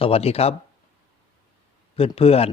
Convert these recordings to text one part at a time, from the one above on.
สวัสดีครับ เพื่อนเพื่อน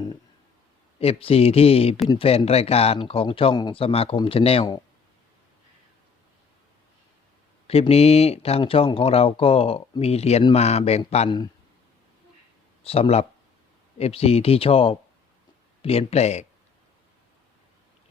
ๆ FC ที่เป็นแฟนรายการของช่องสมาคมชาแนลคลิปนี้ทางช่องของเราก็มีเหรียญมาแบ่งปันสำหรับ FC ที่ชอบเหรียญแปลก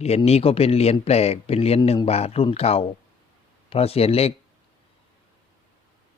เหรียญนี้ก็เป็นเหรียญแปลก เป็นเหรียญหนึ่งบาทรุ่นเก่า พระเศียรเล็ก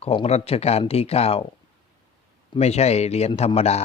ของรัชกาลที่เก้า ไม่ใช่เหรียญธรรมดา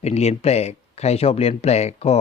เป็นเหรียญแปลก ใครชอบเหรียญแปลกก็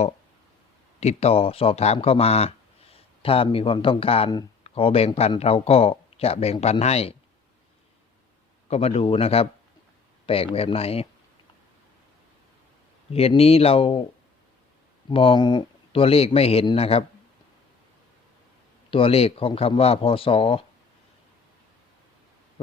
ติดต่อสอบถามเข้ามา ถ้ามีความต้องการขอแบ่งปันเราก็จะแบ่งปันให้ ก็มาดูนะครับ แปลกแบบไหน เหรียญนี้เรามองตัวเลขไม่เห็นนะครับ ตัวเลขของคำว่าพศ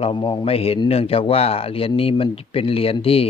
เรามองไม่เห็นเนื่องจากว่าเหรียญนี้มันเป็นเหรียญที่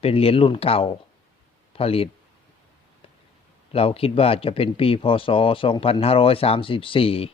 เป็นเหรียญรุ่นเก่าผลิต เราคิดว่าจะเป็นปีพศ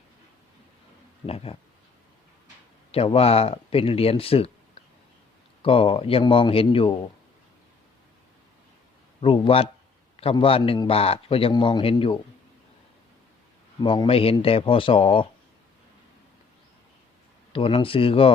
2534 นะครับ จะว่าเป็นเหรียญศึก ก็ยังมองเห็นอยู่ รูปวัดคำว่าหนึ่งบาทก็ยังมองเห็นอยู่ มองไม่เห็นแต่พศ ตัวหนังสือก็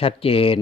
ชัดเจน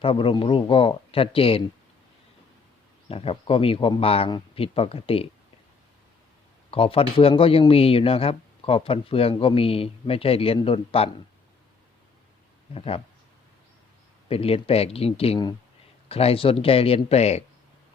พระบรมรูปก็ชัดเจนนะครับ ก็มีความบางผิดปกติ ขอบฟันเฟืองก็ยังมีอยู่นะครับ ขอบฟันเฟืองก็มีไม่ใช่เหรียญโดนปั่นนะครับ เป็นเหรียญแปลกจริง ๆ ใครสนใจเหรียญแปลก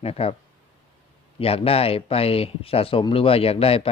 นะครับ อยากได้ไปสะสมหรือว่าอยากได้ไป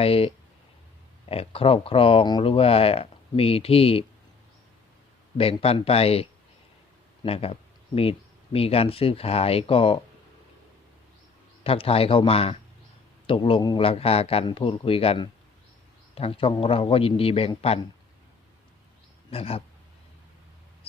ครอบครองหรือว่ามีที่ แบ่งปันไปนะครับ มีมีการซื้อขายก็ทักทายเข้ามา ตกลงราคากันพูดคุยกัน ทางช่องเราก็ยินดีแบ่งปันนะครับ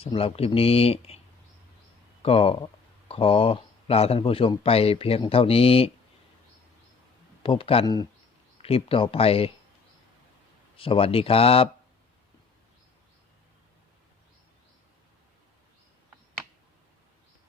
สำหรับคลิปนี้ ก็ขอลาท่านผู้ชมไปเพียงเท่านี้ พบกันคลิปต่อไป สวัสดีครับ